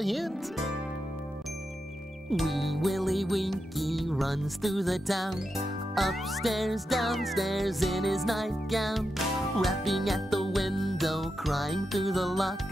a hint. Wee Willie Winky runs through the town, upstairs, downstairs in his nightgown, rapping at the window, crying through the lock.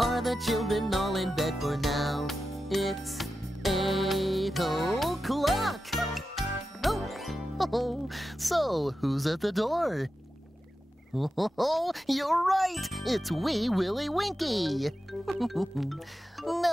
Are the children all in bed for now? It's eight o'clock. Oh, oh, oh. so who's at the door? Oh, oh, oh. you're right. It's Wee Willie Winky.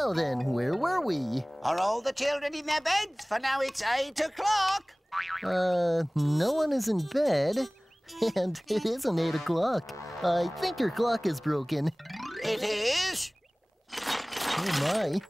now then, where were we? Are all the children in their beds? For now it's eight o'clock. Uh, no one is in bed. And it isn't eight o'clock. I think your clock is broken. It is. Oh my.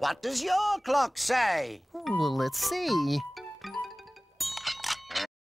What does your clock say? Well, let's see.